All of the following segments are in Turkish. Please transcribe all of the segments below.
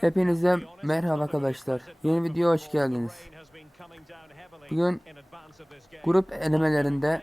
Hepinize merhaba arkadaşlar. Yeni video hoş geldiniz. Bugün grup elemelerinde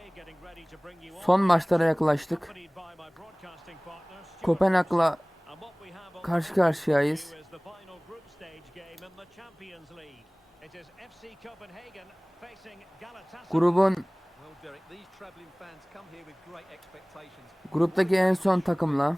son maçlara yaklaştık. Kopenhag'la karşı karşıyayız. Grubun gruptaki en son takımla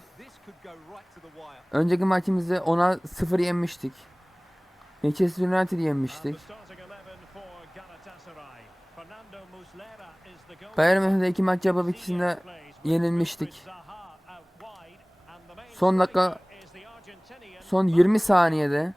önceki maçımızda ona 0 yenmiştik. Manchester United yenmiştik. Bayern Münih'de iki maç yapıp ikisinde yenilmiştik. Son dakika son 20 saniyede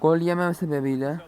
gol yemem sebebiyle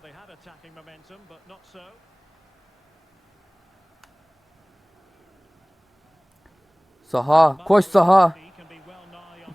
Saha, koş Saha.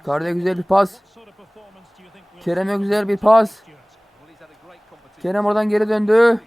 Yukarıda güzel bir pas. Kerem'e güzel bir pas. Kerem oradan geri döndü.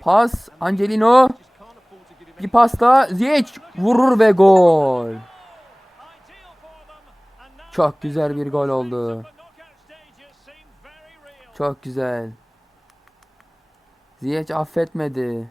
Pas, Angelino. Bir pas daha. Ziyech vurur ve gol. Çok güzel bir gol oldu. Çok güzel. Ziyech affetmedi.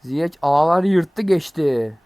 Ziyech ağları yırttı geçti.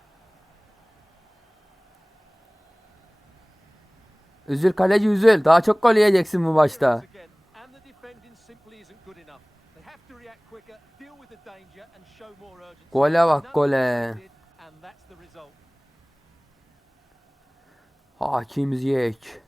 Üzül kaleci üzül. Daha çok gol yiyeceksin bu maçta. Gole bak gole. Hakim Ziyech.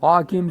Hakim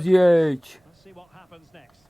next.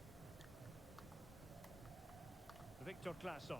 Victor Claesson.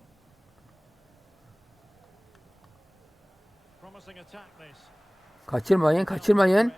Kaçırmayın, kaçırmayın.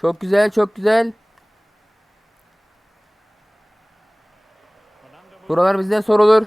Çok güzel, çok güzel. Buralar bizden sorulur.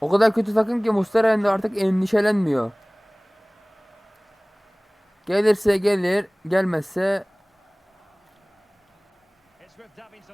O kadar kötü takım ki Muslera artık endişelenmiyor. Gelirse gelir, gelmezse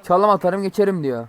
çalım atarım geçerim diyor.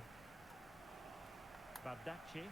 Bardacci.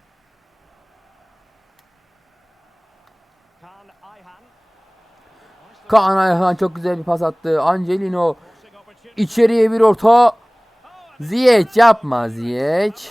Kaan Ayhan. Nice Kaan Ayhan çok güzel bir pas attı. Angelino içeriye bir orta. Ziyech yapma Ziyech.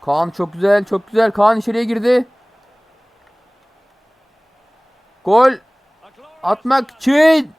Kaan çok güzel, çok güzel. Kaan içeriye girdi. Gol atmak için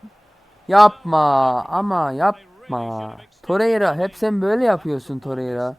yapma ama yapma. Torreira hep sen böyle yapıyorsun Torreira.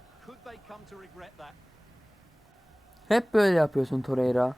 Hep böyle yapıyorsun Torreira.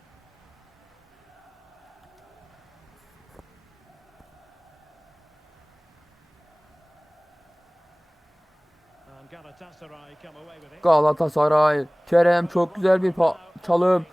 Galatasaray. Kerem çok güzel bir çalım.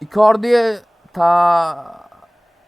Icardi'ye ta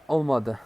olmadı.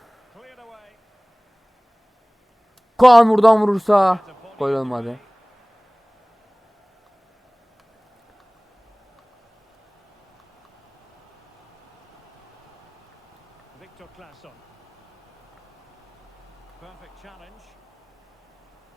Kaan buradan vurursa gol olmadı.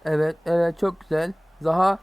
Evet, evet çok güzel. Zaha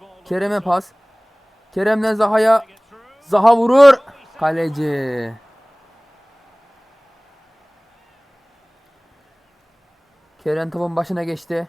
Oh. Kerem'e pas. Kerem'den Zaha'ya. Zaha vurur. Kaleci. Kerem topun başına geçti.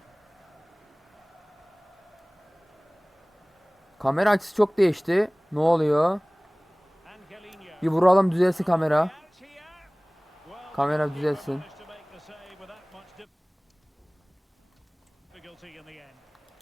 Kamera açısı çok değişti. Ne oluyor? Bir vuralım düzelsin kamera. Kamera düzelsin.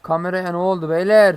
Kameraya ne oldu beyler?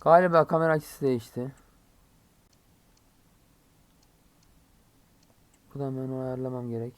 Galiba kamera açısı değişti. Buradan ben onu ayarlamam gerek.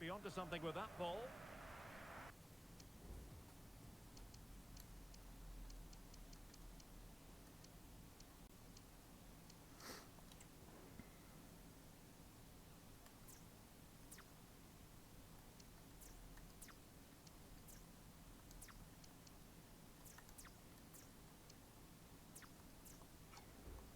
Be onto something with that ball.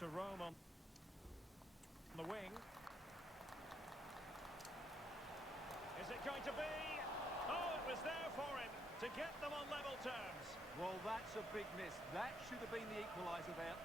To roam on the wing. Is it going to be? Oh, it was there for him to get them on level terms. Well, that's a big miss. That should have been the equaliser there.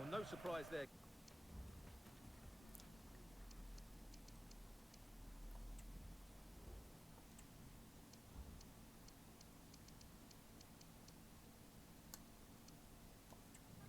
Well, no surprise there.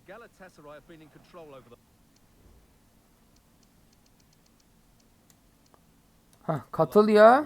Galatasaray have been in control over the Hah katıl ya.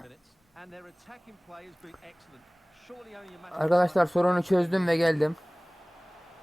Arkadaşlar sorunu çözdüm ve geldim.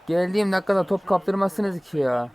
Geldiğim dakikada top kaptırmazsınız ki ya.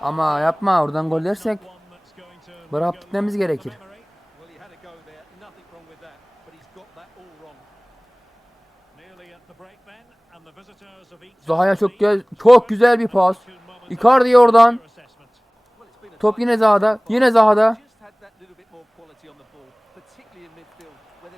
Ama yapma oradan gol yersek from gerekir. Zaha'ya çok gö- çok güzel bir pas. Icardi oradan. Top yine Zaha'da. Yine Zaha'da.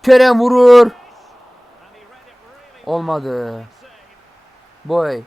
Kerem vurur. Olmadı. Boy.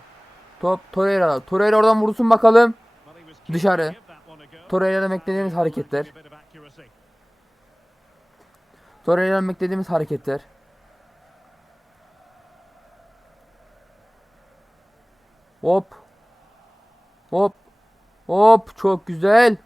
Top Torreira. Torreira oradan vursun bakalım. Dışarı. Torreira'dan beklediğimiz hareketler. Torreira'dan beklediğimiz hareketler. Hop. Hop. Hop çok güzel.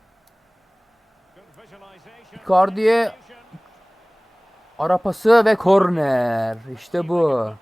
Icardi'ye execution. ara pası ve korner. İşte bu.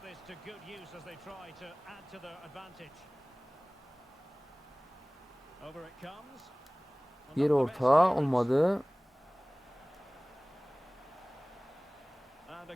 Bir orta olmadı.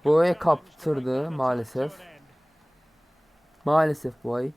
Boya kaptırdı maalesef. Maalesef boy.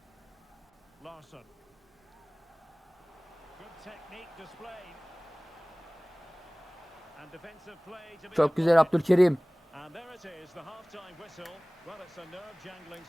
Be Çok güzel. Abdülkerim.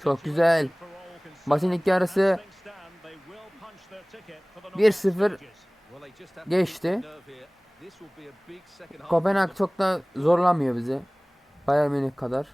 Çok güzel. Maçın ilk yarısı things stand, they will punch their ticket for the 1-0 knockout stages. Well, they just have to Geçti. Kopenhag çok da zorlamıyor bizi. Bayern Münih kadar.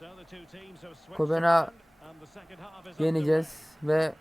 So the two teams have switched Kopenhag yeneceğiz ve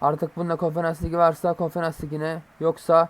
artık bunda Konferans Ligi varsa Konferans Ligi'ne yoksa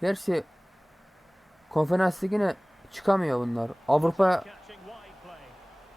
Gerçi Konferans Ligi'ne çıkamıyor bunlar. Avrupa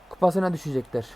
kupasına düşecekler.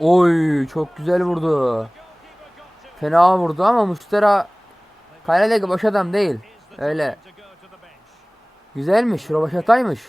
Oy çok güzel vurdu. Fena vurdu ama Mustera kaledeki boş adam değil. Öyle. Güzelmiş, clearance.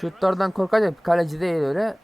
Şutlardan korkacak bir kaleci değil öyle.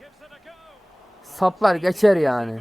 Saplar geçer yani.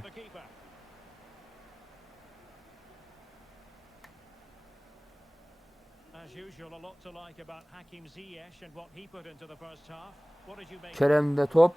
Kerem'de top.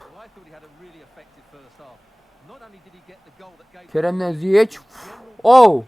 Kerem'den Ziyech. Oh!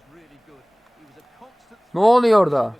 Ne oluyor orada?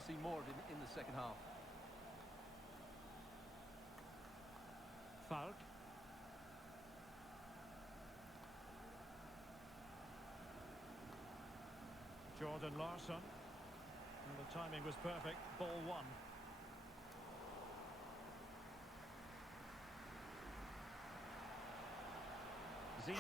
Jordan Larsson. And the timing was perfect. Ball one.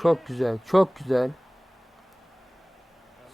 Çok güzel, çok güzel.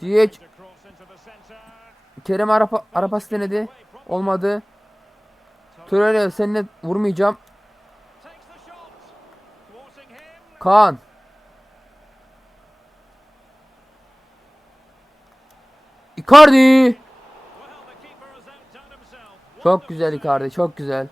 Ziyech. Kerem arapa, arapası denedi. Olmadı. Torreira seninle vurmayacağım. Kaan. Icardi. Çok güzel Icardi, çok güzel.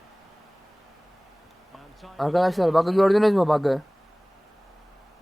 Arkadaşlar bug'ı gördünüz mü bug'ı?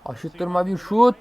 Aşıttırma bir şut.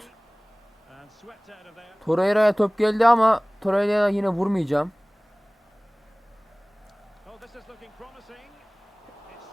Torreira'ya top geldi ama Torreira'ya yine vurmayacağım.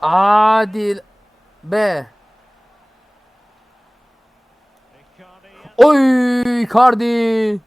Adil B. Oy clearance.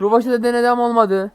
Rubaş'ı da denedi ama olmadı.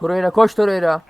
Torreira koş Torreira.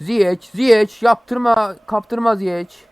Ziyech, Ziyech yaptırma, kaptırma Ziyech.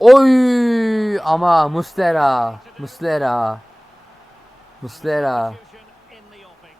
Oy ama Muslera, Muslera, Muslera. Substitution in the offing.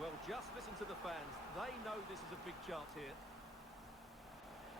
Well, just listen to the fans. They know this is a big chance here.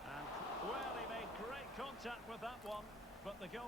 And well, he made great contact with that one, but the goalkeeper had his own ideas.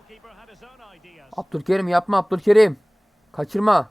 Abdülkerim yapma Abdülkerim. Kaçırma.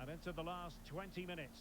And into the last 20 minutes.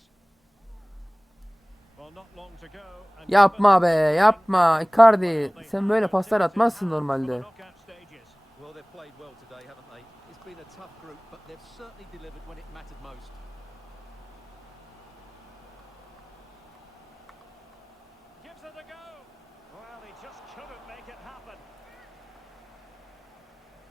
Well, not long to go. and Yapma be, yapma. Icardi, sen böyle paslar atmazsın normalde. Well, they've played well today, haven't they? It's been a tough group, but they've certainly delivered when it mattered most.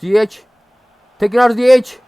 Ziyech. Tekrar Ziyech.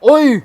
Oy.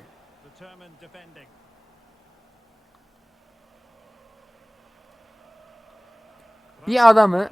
Bir adamı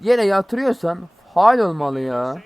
yere yatırıyorsan faal olmalı ya.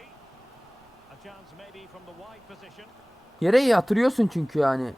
Yere yatırıyorsun çünkü yani.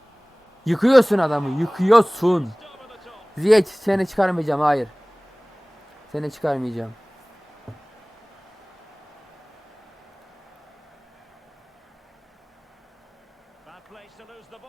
Yıkıyorsun adamı, yıkıyorsun. Ziyech seni çıkarmayacağım, hayır. Seni çıkarmayacağım.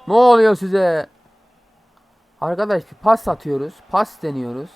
Ne oluyor size? Arkadaş bir pas atıyoruz, pas deniyoruz.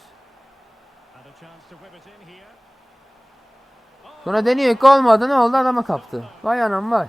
Sonra deniyor ki olmadı ne oldu adama kaptı. Vay anam vay.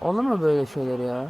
Olur mu böyle şeyler ya?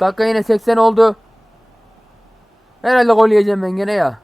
Dakika yine 80 oldu. Herhalde gol yiyeceğim ben gene ya.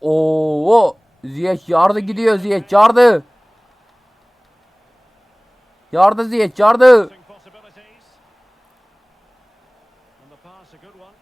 Oo, Ziyech yardı gidiyor Ziyech yardı. Yardı Ziyech yardı. Passing possibilities. And the pass a good one.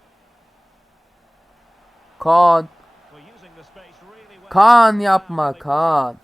Kaan, We're using the space really well. Kaan yapma Kaan.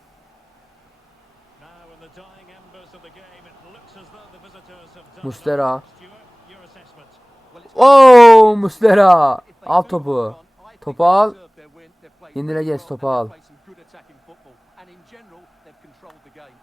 Now in the dying embers of the game, it looks as though the visitors have done Muslera. enough. Stuart, your assessment. Well, it's Oo, Muslera. If they Al do topu. move on, I think Topu they al. deserve their win. They've played İndireceğiz well topu and al. they've played some good attacking football. And in general, they've controlled the game.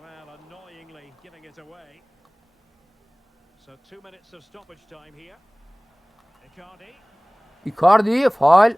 Well, giving it away. So two minutes of stoppage time here. Icardi. Icardi faal.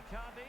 Icardi.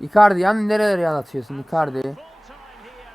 Icardi yan nerelere yan atıyorsun Icardi? Full time here.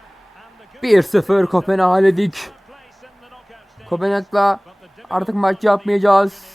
And the good 1-0 Kopenhag'ledik. Kopenhag'la artık maç yapmayacağız.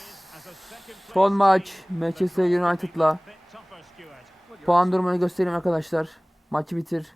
Son maç Manchester United'la. might be a bit tougher, Stuart. Puan durumunu göstereyim arkadaşlar. Maçı bitir.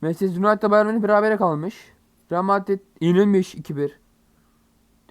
Manchester United'la Bayern Münih berabere kalmış. Real Madrid yenilmiş 2-1.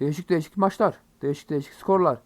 Değişik değişik maçlar. Değişik değişik skorlar.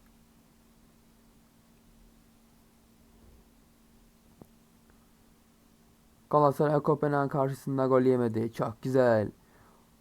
Galatasaray Kopenhag karşısında gol yemedi. Çok güzel.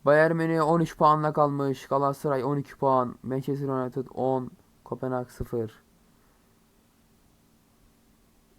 Bayern Münih 13 puanla kalmış. Galatasaray 12 puan. Manchester United 10. Kopenhag 0.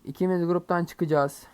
İkimiz gruptan çıkacağız.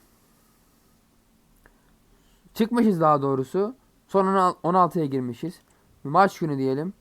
Çıkmışız daha doğrusu. Son 16'ya girmişiz. Maç günü diyelim.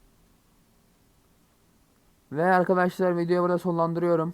Ve arkadaşlar videoyu burada sonlandırıyorum.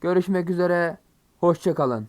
Görüşmek üzere. Hoşçakalın.